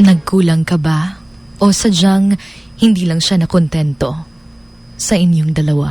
Nagkulang ka ba? O sadyang hindi lang siya nakontento sa inyong dalawa?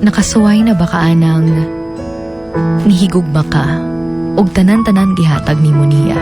Nakasuway na baka anang nihigugma ka og tanan-tanan gihatag ni Munia.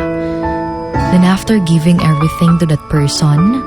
Then after giving everything to that person,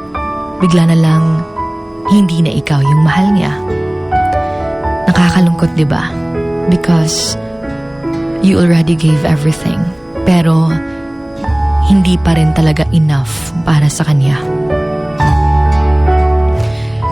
bigla na lang hindi na ikaw yung mahal niya. Nakakalungkot, di ba? Because you already gave everything. Pero hindi pa rin talaga enough para sa kanya.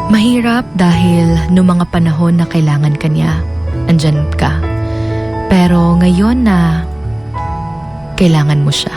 Mahirap dahil no mga panahon na kailangan kanya, andyan ka. Pero ngayon na kailangan mo siya,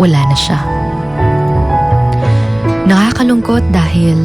wala na siya. Nakakalungkot dahil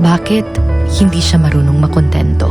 bakit hindi siya marunong makontento?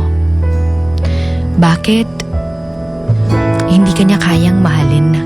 Bakit hindi kanya kayang mahalin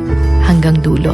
hanggang dulo?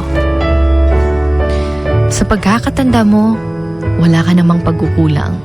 Sa pagkakatanda mo, wala ka namang pagkukulang.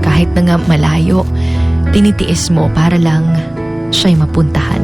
Kahit na nga malayo, tinitiis mo para lang siya'y mapuntahan.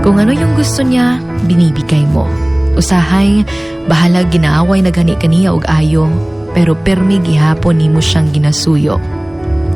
Kung ano yung gusto niya, binibigay mo. Usahay, bahala ginaaway na gani kaniya og ayo, pero permi gihapon nimo siyang ginasuyo.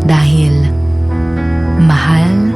Dahil mahal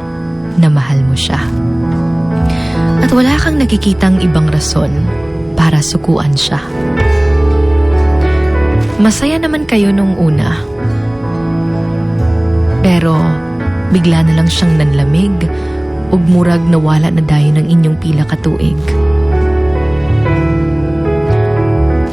na mahal mo siya. At wala kang nakikitang ibang rason para sukuan siya. Masaya naman kayo nung una. Pero bigla na lang siyang nanlamig ug murag nawala na dayon ng inyong pila katuig.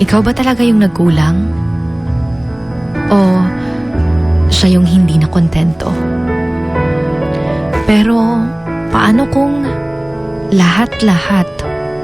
Ikaw ba talaga yung nagkulang? O siya yung hindi na kontento? Pero paano kung lahat-lahat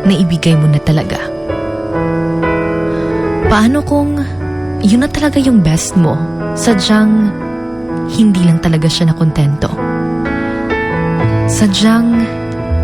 na ibigay mo na talaga? Paano kung yun na talaga yung best mo? Sadyang hindi lang talaga siya nakontento. Sadyang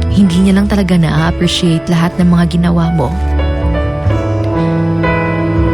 hindi niya lang talaga na-appreciate lahat ng mga ginawa mo.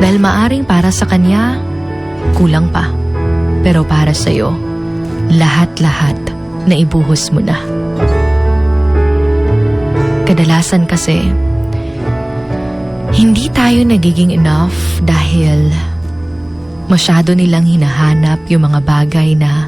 Dahil maaring para sa kanya, kulang pa. Pero para sa'yo, lahat-lahat na ibuhos mo na. Kadalasan kasi, hindi tayo nagiging enough dahil masyado nilang hinahanap yung mga bagay na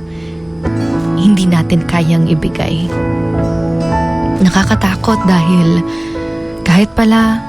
hindi natin kayang ibigay. Nakakatakot dahil kahit pala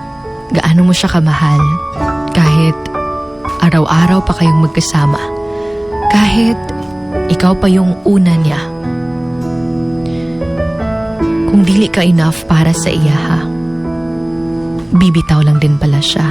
gaano mo siya kamahal, kahit araw-araw pa kayong magkasama, kahit ikaw pa yung una niya, kung dili ka enough para sa iya bibitaw lang din pala siya.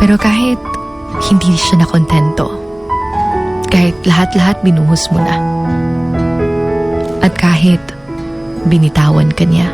Pero kahit hindi siya nakontento, kahit lahat-lahat binuhos mo na, at kahit binitawan ka niya,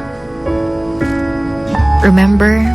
remember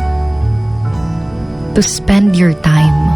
to spend your time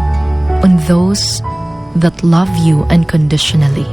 on those that love you unconditionally.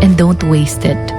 And don't waste it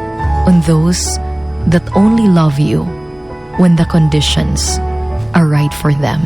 on those that only love you when the conditions are right for them.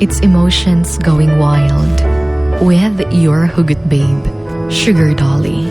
It's emotions going wild with your Hugot Babe, Sugar Dolly.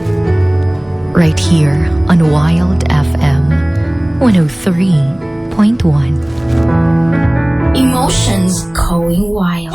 Right here on Wild FM 103.1. Emotions going wild.